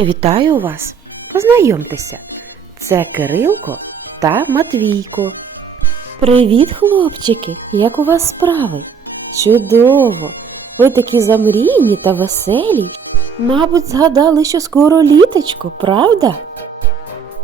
Вітаю вас! Познайомтеся, це Кирилко та Матвійко. Привіт, хлопчики! Як у вас справи? Чудово! Ви такі замрійні та веселі. Мабуть, згадали, що скоро літочко, правда?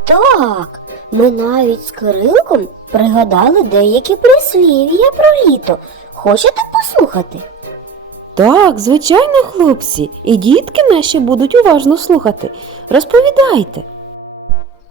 Так, ми навіть з Кирилком пригадали деякі прислів'я про літо. Хочете послухати? Так, звичайно, хлопці, і дітки наші будуть уважно слухати. Розповідайте.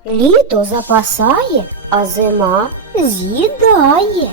Літо запасає, а зима з'їдає.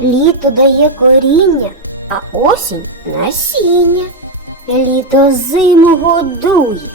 Літо дає коріння, а осінь насіння. Літо зиму годує.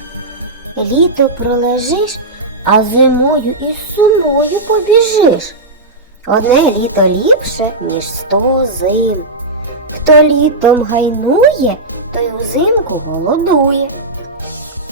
Літо пролежиш, а зимою і сумою побіжиш. Одне літо ліпше, ніж сто зим. Хто літом гайнує, той узимку голодує.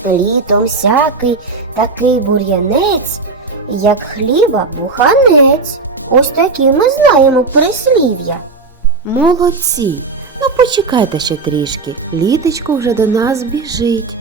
Літом всякий такий бур'янець, як хліба буханець. Ось такі ми знаємо прислів'я. Молодці! Ну почекайте ще трішки. Літочко вже до нас біжить.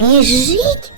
Біжить?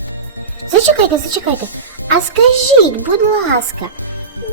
Зачекайте, зачекайте. А скажіть, будь ласка,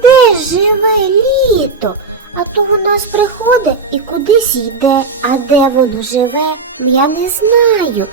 де живе літо? А то у нас приходить і кудись йде, а де воно живе, я не знаю.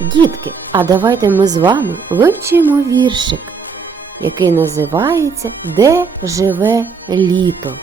Дітки, а давайте ми з вами вивчимо віршик, який називається Де живе літо.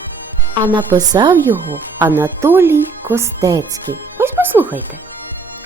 А написав його Анатолій Костецький. Ось послухайте.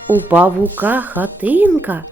У павука хатинка,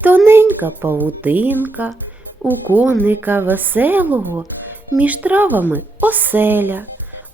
тоненька павутинка, у коника веселого, між травами оселя,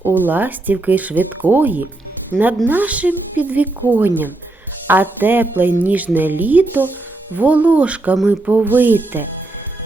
у ластівки швидкої над нашим підвіконням, а тепле ніжне літо волошками повите,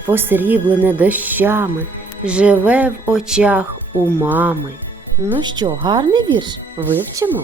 посріблене дощами, живе в очах у мами. Ну що, гарний вірш вивчимо?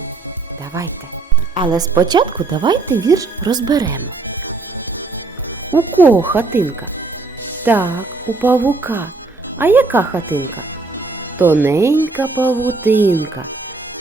Давайте. Але спочатку давайте вірш розберемо. У кого хатинка? Так, у павука. А яка хатинка? Тоненька павутинка.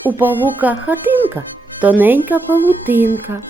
У павука хатинка тоненька павутинка.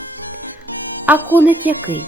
А коник який?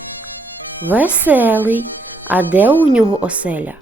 Веселий. А де у нього оселя?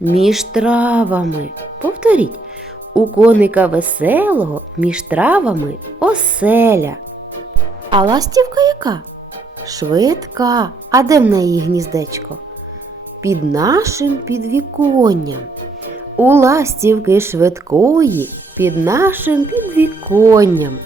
Між травами. Повторіть. У коника веселого між травами оселя. А ластівка яка? Швидка. А де в неї гніздечко? Під нашим підвіконням. У ластівки швидкої під нашим підвіконням.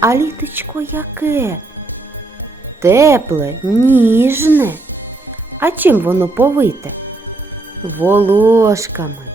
А літочко яке? Тепле, ніжне. А чим воно повите? Волошками.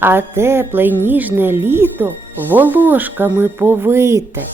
А тепле ніжне літо волошками повите.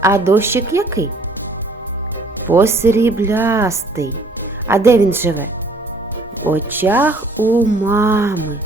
А дощик який? Посріблястий. А де він живе? В очах у мами.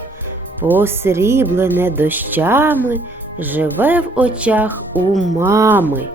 Посріблене дощами живе в очах у мами.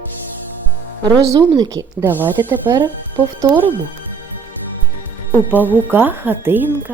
Розумники, давайте тепер повторимо. У павука хатинка,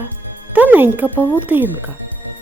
тоненька павутинка,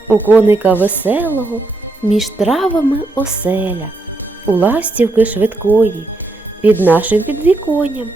у коника веселого, між травами оселя, у ластівки швидкої, під нашим підвіконням,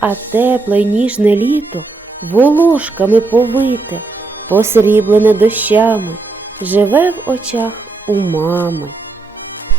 а тепле й ніжне літо волошками повите, посріблене дощами, живе в очах у мами.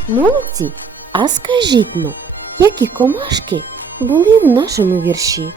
Молодці, а скажіть ну, які комашки були в нашому вірші?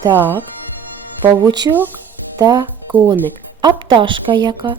Так, павучок та коник. А пташка яка?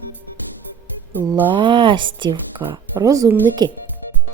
Ластівка, розумники.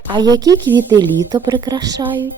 А які квіти літо прикрашають?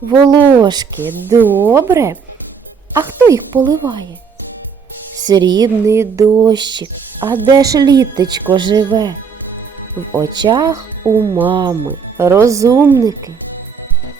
Волошки, добре. А хто їх поливає? Срібний дощик. А де ж літочко живе? В очах у мами, розумники.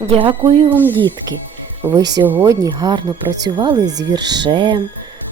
Дякую вам, дітки. Ви сьогодні гарно працювали з віршем,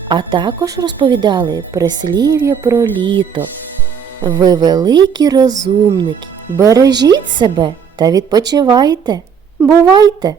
а також розповідали прислів'я про літо. Ви великі розумники. Бережіть себе та відпочивайте. Бувайте!